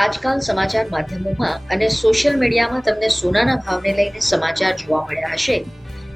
આજકાલ સમાચાર માધ્યમોમાં અને સોશિયલ મીડિયામાં તમને સોનાના ભાવને લઈને સમાચાર જોવા મળ્યા હશે.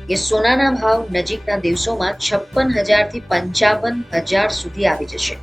કે સોનાના ભાવ નજીકના દિવસોમાં છપ્પન હજારથી પંચાવન હજાર સુધી આવી જશે.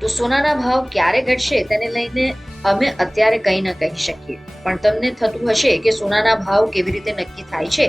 તો સોનાના ભાવ ક્યારે ઘટશે તેને લઈને અમે અત્યારે કંઈ ન કહી શકીએ. પણ તમને થતું હશે કે સોનાના ભાવ કેવી રીતે નક્કી થાય છે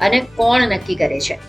અને કોણ નક્કી કરે છે.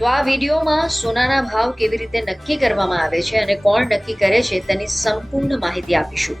તો આ વિડીયોમાં સોનાના ભાવ કેવી રીતે નક્કી કરવામાં આવે છે અને કોણ નક્કી કરે છે તેની સંપૂર્ણ માહિતી આપીશું.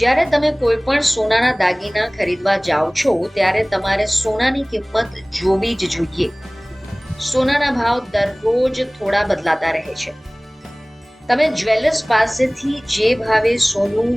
જ્યારે તમે કોઈ પણ સોનાના દાગીના ખરીદવા જાઓ છો, ત્યારે તમારે સોનાની કિંમત જોવી જ જોઈએ. સોનાના ભાવ દરરોજ થોડા બદલાતા રહે છે. તમે જ્વેલર્સ પાસેથી જે ભાવે સોનું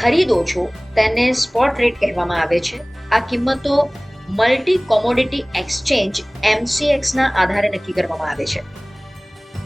ખરીદો છો, તેને સ્પોટ રેટ કહેવામાં આવે છે. આ કિંમતો મલ્ટી કોમોડિટી એક્સચેન્જ એમસીએક્સના આધારે નક્કી કરવામાં આવે છે.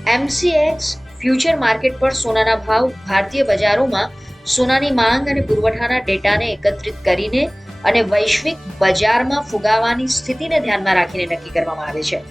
એમસીએક્સ ફ્યુચર માર્કેટ પર સોનાના ભાવ ભારતીય બજારોમાં સોનાની માંગ અને પુરવઠાના ડેટાને એકત્રિત કરીને અને વૈશ્વિક બજારમાં ફુગાવાની સ્થિતિને ધ્યાનમાં રાખીને નક્કી કરવામાં આવે છે.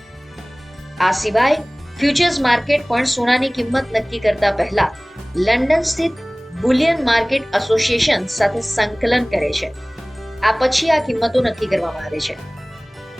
આ સિવાય ફ્યુચર્સ માર્કેટ પણ સોનાની કિંમત નક્કી કરતા પહેલા લંડન સ્થિત બુલિયન માર્કેટ એસોસિએશન સાથે સંકલન કરે છે. આ પછી આ કિંમતો નક્કી કરવામાં આવે છે.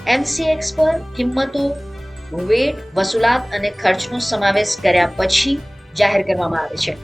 એમસીએક્સ પર કિંમતો, વેટ, વસૂલાત અને ખર્ચનો સમાવેશ કર્યા પછી જાહેર કરવામાં આવે છે.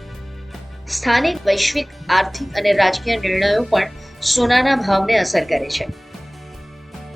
સ્થાનિક, વૈશ્વિક, આર્થિક અને રાજકીય નિર્ણયો પણ સોનાના ભાવને અસર કરે છે.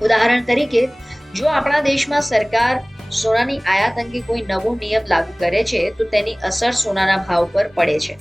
ઉદાહરણ તરીકે, જો આપણા દેશમાં સરકાર સોનાની આયાત અંગે કોઈ નવો નિયમ લાગુ કરે છે, તો તેની અસર સોનાના ભાવ પર પડે છે.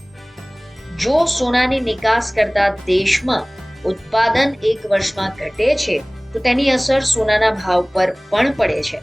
જો સોનાની નિકાસ કરતા દેશમાં ઉત્પાદન એક વર્ષમાં ઘટે છે, તો તેની અસર સોનાના ભાવ પર પણ પડે છે.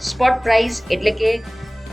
સ્પોટ પ્રાઇસ એટલે કે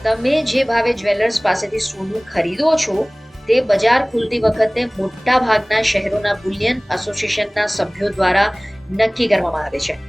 તમે જે ભાવે જ્વેલર્સ પાસેથી સોનું ખરીદો છો, તે બજાર ખુલતી વખતે મોટા ભાગના શહેરોના બુલિયન એસોસિએશનના સભ્યો દ્વારા નક્કી કરવામાં આવે છે.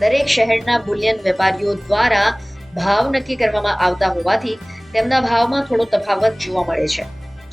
દરેક શહેરના બુલિયન વેપારીઓ દ્વારા ભાવ નક્કી કરવામાં આવતા હોવાથી તેમના ભાવમાં થોડો તફાવત જોવા મળે છે.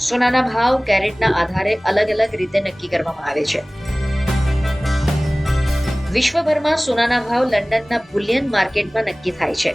સોનાના ભાવ કેરેટના આધારે અલગ અલગ રીતે નક્કી કરવામાં આવે છે. વિશ્વભરમાં સોનાના ભાવ લંડનના બુલિયન માર્કેટમાં નક્કી થાય છે.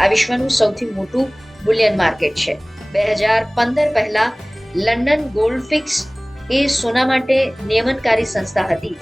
આ વિશ્વનું સૌથી મોટું બુલિયન માર્કેટ છે. બે હજાર પંદર પહેલા લંડન ગોલ્ડ ફિક્સ એ સોના માટે નિયમનકારી સંસ્થા હતી,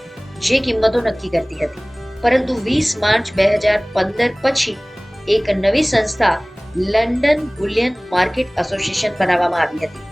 જે કિંમતો નક્કી કરતી હતી. પરંતુ વીસ માર્ચ બે હજાર પંદર પછી એક નવી સંસ્થા લંડન બુલિયન માર્કેટ એસોસિએશન બનાવવામાં આવી હતી.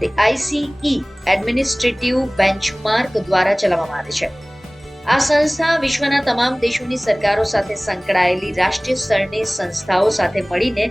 તે આઈસીઈ એડમિનિસ્ટ્રેટિવ બેન્ચમાર્ક દ્વારા ચલાવવામાં આવે છે. આ સંસ્થા વિશ્વના તમામ દેશોની સરકારો સાથે સંકળાયેલી રાષ્ટ્રીય સ્તરની સંસ્થાઓ સાથે મળીને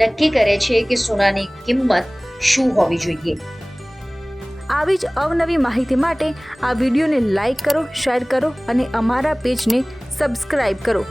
નક્કી કરે છે કે સોનાની કિંમત શું હોવી જોઈએ. આવી જ અવનવી માહિતી માટે આ વિડીયોને લાઈક કરો, શેર કરો અને અમારા પેજને સબસ્ક્રાઇબ કરો.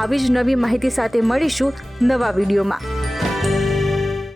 આવી જ નવી માહિતી સાથે મળીશું નવા વિડીયોમાં.